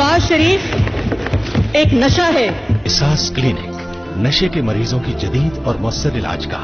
नवाज़ शरीफ एक नशा है। एहसास क्लिनिक नशे के मरीजों की जदीद और मौसर इलाज का।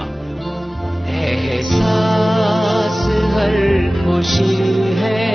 एहसास हर खुशी है।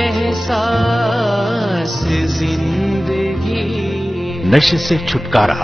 एहसास ज़िंदगी। नशे से छुटकारा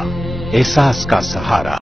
एहसास का सहारा।